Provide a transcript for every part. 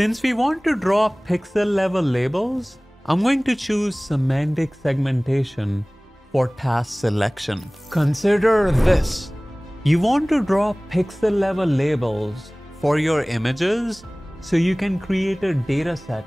Since we want to draw pixel level labels, I'm going to choose semantic segmentation for task selection. Consider this. You want to draw pixel level labels for your images so you can create a dataset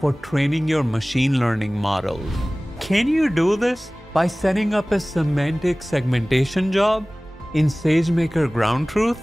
for training your machine learning models. Can you do this by setting up a semantic segmentation job in SageMaker Ground Truth?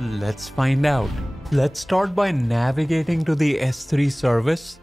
Let's find out. Let's start by navigating to the S3 service.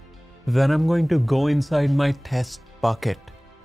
Then I'm going to go inside my test bucket.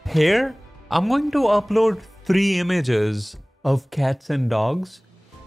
Here, I'm going to upload three images of cats and dogs.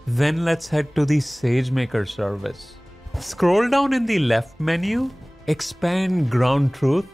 Then let's head to the SageMaker service. Scroll down in the left menu, expand ground truth,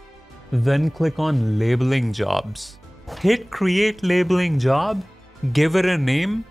then click on labeling jobs. Hit create labeling job, give it a name,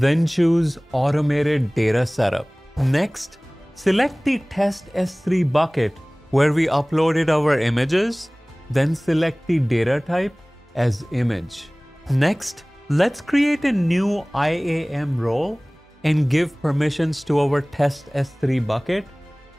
then choose automated data setup. Next, select the test S3 bucket where we uploaded our images, then select the data type as image. Next, let's create a new IAM role and give permissions to our test S3 bucket,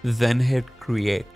then hit create.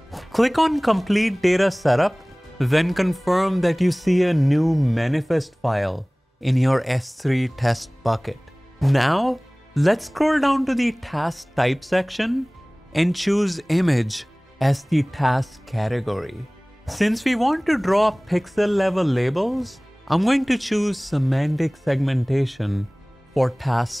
Click on complete data setup, then confirm that you see a new manifest file in your S3 test bucket. Now, let's scroll down to the task type section and choose image as the task category. Since we want to draw pixel level labels, I'm going to choose semantic segmentation for task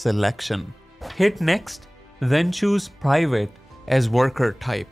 selection. Hit next, then choose private as worker type.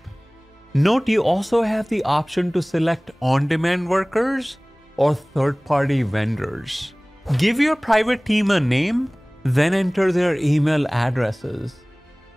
Note you also have the option to select on-demand workers or third-party vendors. Give your private team a name, then enter their email addresses.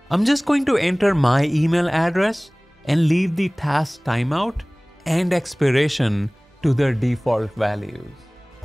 I'm just going to enter my email address and leave the task timeout and expiration to their default values.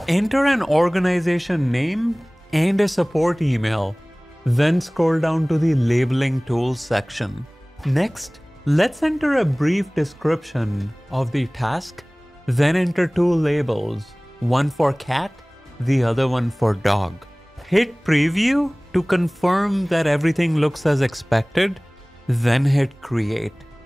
Enter an organization name and a support email, then scroll down to the labeling tools section. Next, let's enter a brief description of the task, then enter two labels, one for cat, the other one for dog. Hit preview to confirm that everything looks as expected, then hit create.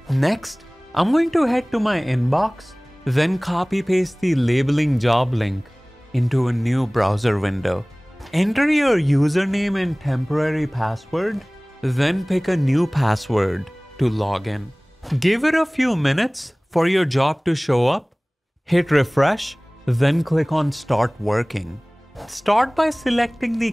Next, I'm going to head to my inbox, then copy paste the labeling job link into a new browser window. Enter your username and temporary password, then pick a new password to log in. Give it a few minutes for your job to show up, hit refresh, then click on start working. Start by selecting the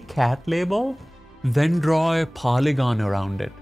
cat label, then draw a polygon around it.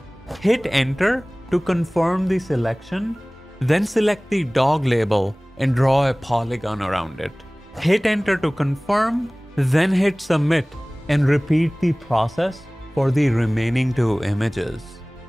Hit enter to confirm the selection, then select the dog label and draw a polygon around it. Hit enter to confirm, then hit submit and repeat the process for the remaining two images.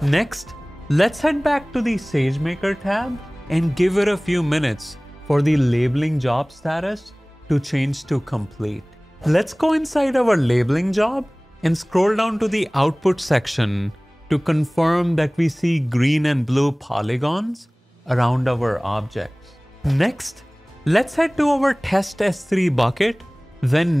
Next, let's head back to the SageMaker tab and give it a few minutes for the labeling job status to change to complete. Let's go inside our labeling job and scroll down to the output section to confirm that we see green and blue polygons around our objects. Next, let's head to our test S3 bucket, then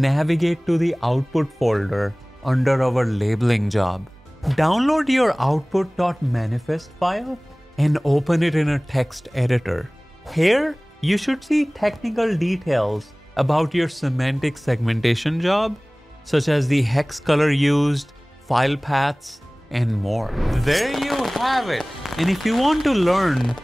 navigate to the output folder under our labeling job. Download your output.manifest file and open it in a text editor. Here, you should see technical details about your semantic segmentation job, such as the hex color used, file paths, and more. There you have it. And if you want to learn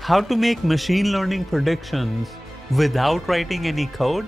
how to make machine learning predictions without writing any code,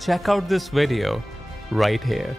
check out this video right here.